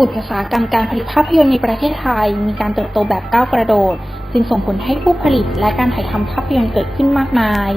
อุตสาหกรรมการผลิตภาพยนตร์ในประเทศไทย มีการเติบโตแบบก้าวกระโดด จึงส่งผลให้ผู้ผลิตและการถ่ายทำภาพยนตร์เกิดขึ้นมากมาย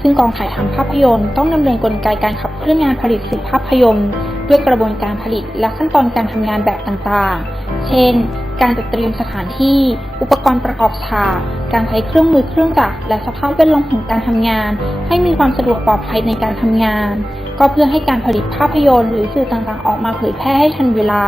ซึ่งกองถ่ายทำภาพยนตร์ต้องดำเนินกลไกการขับเคลื่อนงานผลิตสื่อภาพยนตร์ ด้วยกระบวนการผลิตและขั้นตอนการทำงานแบบต่างๆ เช่น การจัดเตรียมสถานที่ อุปกรณ์ประกอบฉาก การใช้เครื่องมือเครื่องจักร และสภาพแวดล้อมของการทำงาน ให้มีความสะดวกปลอดภัยในการทำงาน ก็เพื่อให้การผลิตภาพยนตร์หรือสื่อต่างๆ ออกมาเผยแพร่ให้ทันเวลา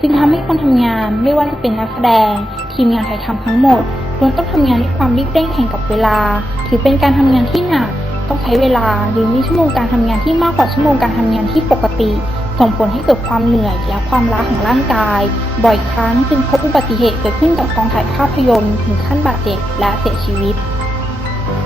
จึงทำให้คนทำงานไม่ว่าจะเป็นนักแสดง ทีมงานถ่ายทำทั้งหมดล้วนต้องทำงานด้วยความรีบเร่งแข่งกับเวลา ถือเป็นการทำงานที่หนัก ต้องใช้เวลาหรือมีชั่วโมงการทำงานที่มากกว่าชั่วโมงการทำงานที่ปกติ ส่งผลให้เกิดความเหนื่อยและความล้าของร่างกาย บ่อยครั้งจึงพบอุบัติเหตุเกิดขึ้นกับกองถ่ายภาพยนตร์ถึงขั้นบาดเจ็บและเสียชีวิต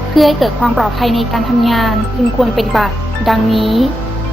เพื่อให้เกิดความปลอดภัยในการทำงานจึงควรปฏิบัติ ดังนี้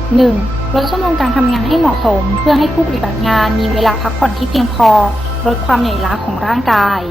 1. ลดชั่วโมงการทำงานให้เหมาะสม เพื่อให้ผู้ปฏิบัติงานมีเวลาพักผ่อนที่เพียงพอลดความเหนื่อยล้าของร่างกาย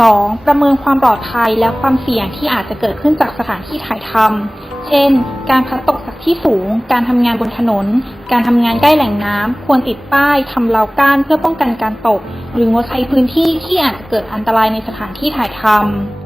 2. ประเมินความปลอดภัยและความเสี่ยงที่อาจจะเกิดขึ้นจากสถานที่ถ่ายทำ เช่น การพัดตกจากที่สูง การทำงานบนถนน การทำงานใกล้แหล่งน้ำ ควรติดป้ายทำราวกั้นเพื่อป้องกันการตก หรืองดใช้พื้นที่ที่อาจจะเกิดอันตรายในสถานที่ถ่ายทำ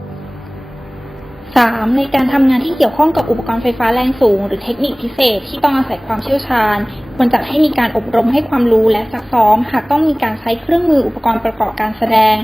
3. ในการทำงานที่เกี่ยวข้องกับอุปกรณ์ไฟฟ้าแรงสูง หรือเทคนิคพิเศษที่ต้องอาศัยความเชี่ยวชาญ ควรจัดให้มีการอบรมให้ความรู้และซักซ้อม หากต้องมีการใช้เครื่องมืออุปกรณ์ประกอบการแสดง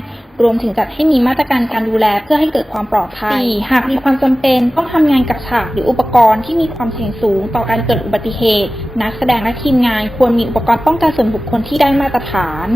รวมถึงจัดให้มีมาตรการการดูแลเพื่อให้เกิดความปลอดภัย 4. หากมีความจำเป็นต้องทำงานกับฉากหรืออุปกรณ์ที่มีความเสี่ยงสูง ต่อการเกิดอุบัติเหตุ นักแสดงและทีมงานควรมีอุปกรณ์ป้องกันส่วนบุคคลที่ได้มาตรฐาน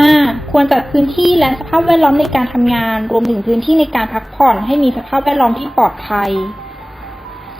5. ควรจัดพื้นที่และสภาพแวดล้อมในการทำงาน รวมถึงพื้นที่ในการพักผ่อนให้มีสภาพแวดล้อมที่ปลอดภัย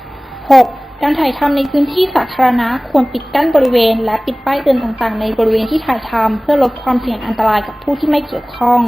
6. การถ่ายทำในพื้นที่สาธารณะควรปิดกั้นบริเวณ และปิดป้ายเตือนต่างๆ ในบริเวณที่ถ่ายทำเพื่อลดความเสี่ยงอันตรายกับผู้ที่ไม่เกี่ยวข้อง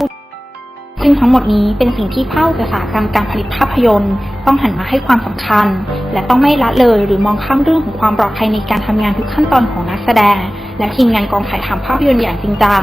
ซึ่งทั้งหมดนี้เป็นสิ่งที่ภาคอุตสาหกรรมการผลิตภาพยนตร์ ต้องหันมาให้ความสำคัญ และต้องไม่ละเลยหรือมองข้ามเรื่องของความปลอดภัยในการทำงานทุกขั้นตอนของนักแสดง และทีมงานกองถ่ายทำภาพยนตร์อย่างจริงจัง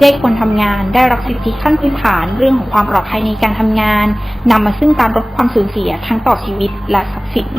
เรียกคนทำงานได้รับสิทธิขั้นพื้นฐานเรื่องของความปลอดภัยในการทำงานนำมาซึ่งการลดความสูญเสียทั้งต่อชีวิตและทรัพย์สิน